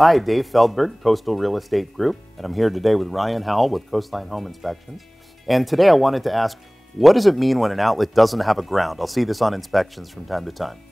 Hi, Dave Feldberg, Coastal Real Estate Group, and I'm here today with Ryan Howell with Coastline Home Inspections. And today I wanted to ask, what does it mean when an outlet doesn't have a ground? I'll see this on inspections from time to time.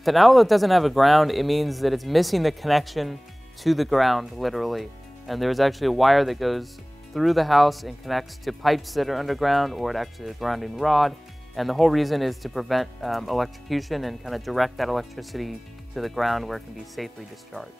If an outlet doesn't have a ground, it means that it's missing the connection to the ground, literally. And there's actually a wire that goes through the house and connects to pipes that are underground or it actually a grounding rod. And the whole reason is to prevent um, electrocution and kind of direct that electricity to the ground where it can be safely discharged.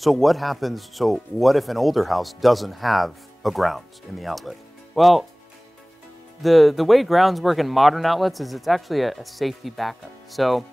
So what happens, so what if an older house doesn't have a ground in the outlet? Well, the, the way grounds work in modern outlets is it's actually a, a safety backup. So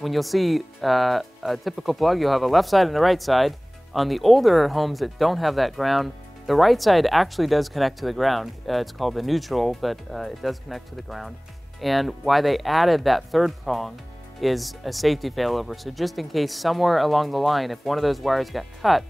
when you'll see uh, a typical plug, you'll have a left side and a right side. On the older homes that don't have that ground, the right side actually does connect to the ground. Uh, it's called the neutral, but uh, it does connect to the ground. And why they added that third prong is a safety failover. So just in case somewhere along the line, if one of those wires got cut,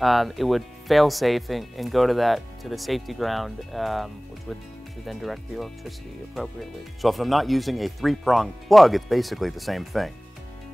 um, it would fail safe and, and, go to that to the safety ground, um, which would, then direct the electricity appropriately. So if I'm not using a three-prong plug, it's basically the same thing.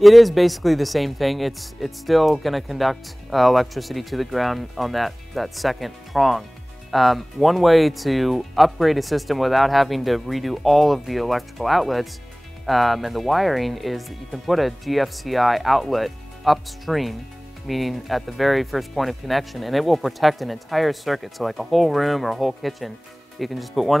It is basically the same thing. It's it's still going to conduct uh, electricity to the ground on that that second prong. Um, one way to upgrade a system without having to redo all of the electrical outlets um, and the wiring is that you can put a GFCI outlet upstream, meaning at the very first point of connection, and it will protect an entire circuit. So like a whole room or a whole kitchen, you can just put one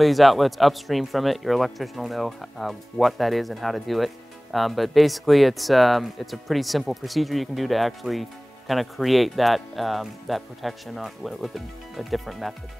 of these outlets upstream from it. Your electrician will know uh, what that is and how to do it. Um, but basically, it's, um, it's a pretty simple procedure you can do to actually kind of create that, um, that protection on, with a, a, different method.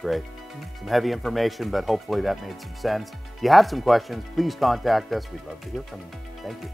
Great. Some heavy information, but hopefully that made some sense. If you have some questions, please contact us. We'd love to hear from you. Thank you.